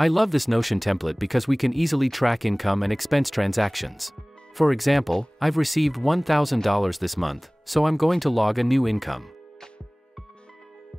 I love this Notion template because we can easily track income and expense transactions. For example, I've received $1,000 this month, so I'm going to log a new income.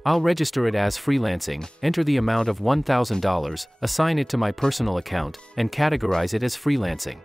I'll register it as freelancing, enter the amount of $1,000, assign it to my personal account, and categorize it as freelancing.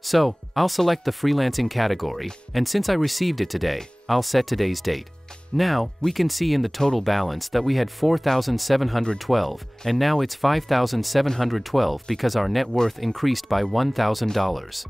So, I'll select the freelancing category, and since I received it today, I'll set today's date. Now, we can see in the total balance that we had 4,712, and now it's 5,712 because our net worth increased by $1,000.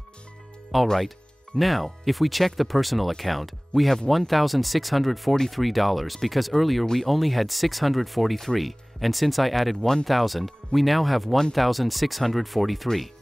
Alright. Now, if we check the personal account, we have $1,643 because earlier we only had 643, and since I added 1,000, we now have 1,643.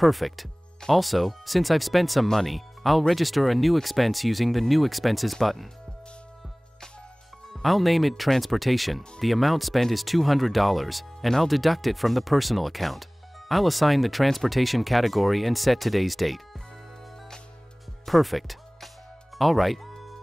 Perfect. Also, since I've spent some money, I'll register a new expense using the New Expenses button. I'll name it Transportation, the amount spent is $200, and I'll deduct it from the personal account. I'll assign the Transportation category and set today's date. Perfect. Alright.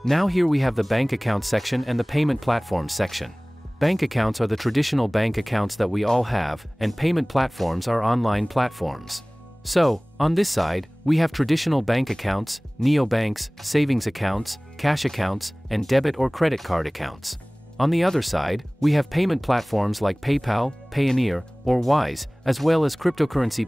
Now here we have the bank account section and the payment platform section. Bank accounts are the traditional bank accounts that we all have, and payment platforms are online platforms. So, on this side, we have traditional bank accounts, neobanks, savings accounts, cash accounts, and debit or credit card accounts. On the other side, we have payment platforms like PayPal, Payoneer, or Wise, as well as cryptocurrency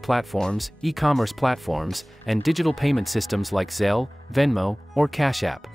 platforms, e-commerce platforms, and digital payment systems like Zelle, Venmo, or Cash App.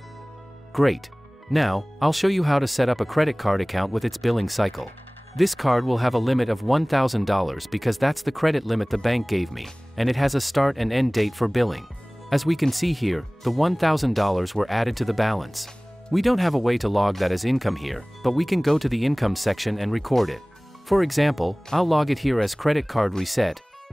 Great. Now, I'll show you how to set up a credit card account with its billing cycle. This card will have a limit of $1,000 because that's the credit limit the bank gave me, and it has a start and end date for billing. As we can see here, the $1,000 were added to the balance. We don't have a way to log that as income here, but we can go to the income section and record it. For example, I'll log it here as credit card reset.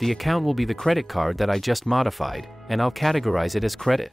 The account will be the credit card that I just modified, and I'll categorize it as credit.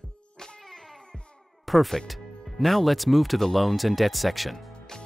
Perfect. Now let's move to the loans and debt section.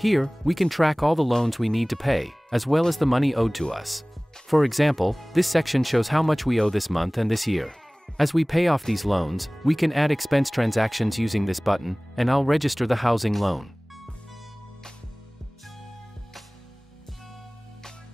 Here, we can track all the loans we need to pay, as well as the money owed to us. For example, this section shows how much we owe this month and this year. As we pay off these loans, we can add expense transactions using this button, and I'll register the housing loan.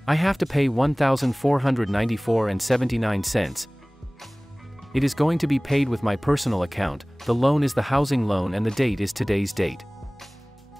I have to pay $1,494 and 79 cents. It is going to be paid with my personal account, the loan is the housing loan and the date is today's date.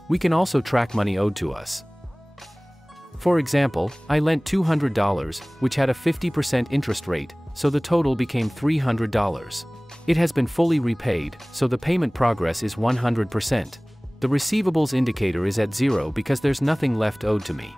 We can also track money owed to us. For example, I lent $200, which had a 50% interest rate, so the total became $300. It has been fully repaid, so the payment progress is 100%. The receivables indicator is at zero because there's nothing left owed to me.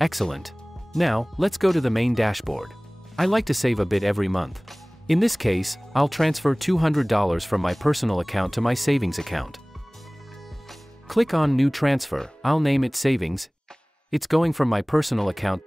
Excellent. Now, let's go to the main dashboard. I like to save a bit every month. In this case, I'll transfer $200 from my personal account to my savings account. Click on New Transfer, I'll name it Savings. It's going from my personal account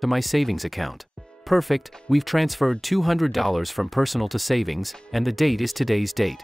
to my savings account. Perfect, we've transferred $200 from personal to savings, and the date is today's date.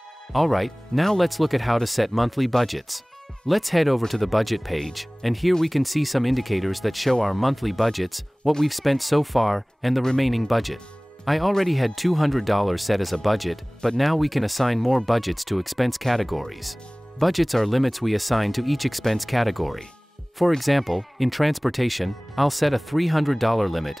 Alright, now let's look at how to set monthly budgets. Let's head over to the budget page, and here we can see some indicators that show our monthly budgets, what we've spent so far, and the remaining budget. I already had $200 set as a budget, but now we can assign more budgets to expense categories. Budgets are limits we assign to each expense category. For example, in transportation, I'll set a $300 limit,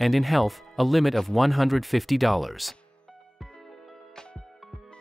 and in health, a limit of $150.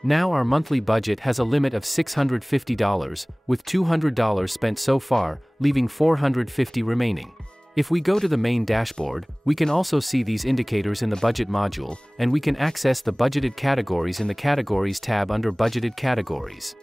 Now our monthly budget has a limit of $650, with $200 spent so far, leaving $450 remaining. If we go to the main dashboard, we can also see these indicators in the budget module, and we can access the budgeted categories in the categories tab under budgeted categories.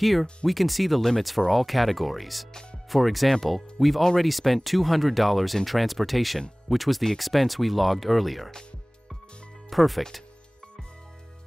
Here, we can see the limits for all categories. For example, we've already spent $200 in transportation, which was the expense we logged earlier. Perfect.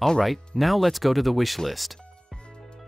Alright, now let's go to the wish list.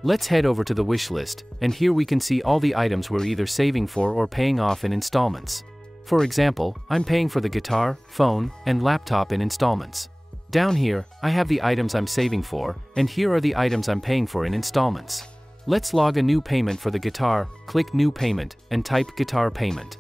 Let's head over to the wish list, and here we can see all the items we're either saving for or paying off in installments. For example, I'm paying for the guitar, phone, and laptop in installments. Down here, I have the items I'm saving for, and here are the items I'm paying for in installments. Let's log a new payment for the guitar, click New Payment, and type Guitar Payment.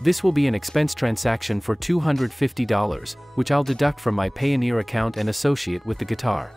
This will be an expense transaction for $250, which I'll deduct from my Payoneer account and associate with the guitar.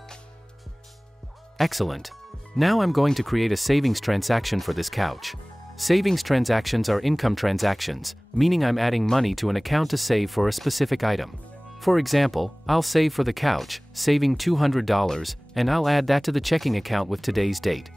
Excellent. Now I'm going to create a savings transaction for this couch. Savings transactions are income transactions, meaning I'm adding money to an account to save for a specific item. For example, I'll save for the couch, saving $200, and I'll add that to the checking account with today's date.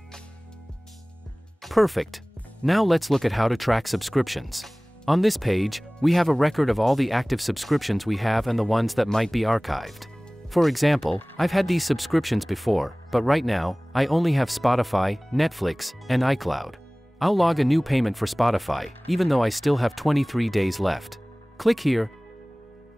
Perfect. Now let's look at how to track subscriptions. On this page, we have a record of all the active subscriptions we have and the ones that might be archived. For example, I've had these subscriptions before, but right now, I only have Spotify, Netflix, and iCloud. I'll log a new payment for Spotify, even though I still have 23 days left. Click here,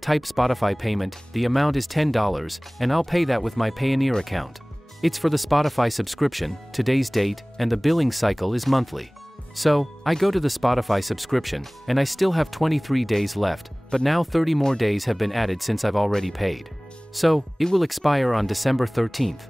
type Spotify payment, the amount is $10, and I'll pay that with my Payoneer account. It's for the Spotify subscription, today's date, and the billing cycle is monthly. So, I go to the Spotify subscription, and I still have 23 days left, but now 30 more days have been added since I've already paid. So, it will expire on December 13th.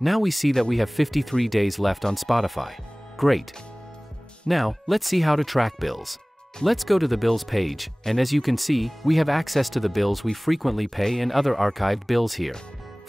Now we see that we have 53 days left on Spotify. Great. Now, let's see how to track bills. Let's go to the bills page, and as you can see, we have access to the bills we frequently pay and other archived bills here.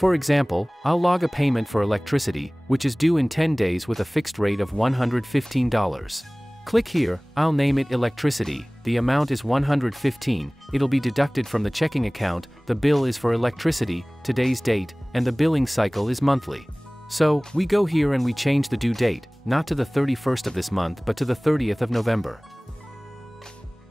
For example, I'll log a payment for electricity, which is due in 10 days with a fixed rate of $115. Click here, I'll name it electricity, the amount is 115, it'll be deducted from the checking account, the bill is for electricity, today's date, and the billing cycle is monthly. So, we go here and we change the due date, not to the 31st of this month but to the 30th of November.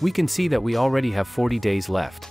We can see that we already have 40 days left.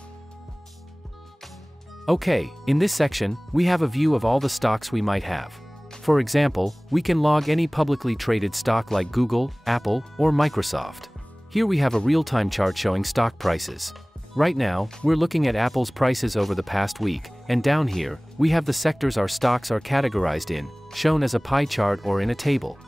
Okay, in this section, we have a view of all the stocks we might have. For example, we can log any publicly traded stock like Google, Apple, or Microsoft. Here we have a real-time chart showing stock prices. Right now, we're looking at Apple's prices over the past week, and down here, we have the sectors our stocks are categorized in, shown as a pie chart or in a table.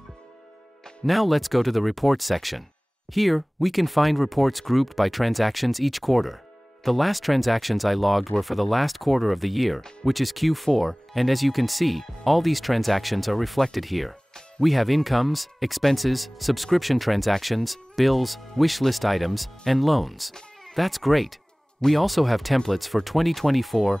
Now let's go to the reports section. Here, we can find reports grouped by transactions each quarter. The last transactions I logged were for the last quarter of the year, which is Q4, and as you can see, all these transactions are reflected here. We have incomes, expenses, subscription transactions, bills, wish list items, and loans. That's great. We also have templates for 2024,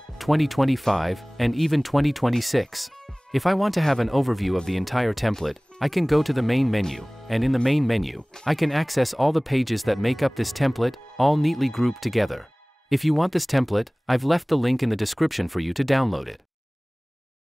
2025, and even 2026. If I want to have an overview of the entire template, I can go to the main menu, and in the main menu, I can access all the pages that make up this template, all neatly grouped together. If you want this template, I've left the link in the description for you to download it.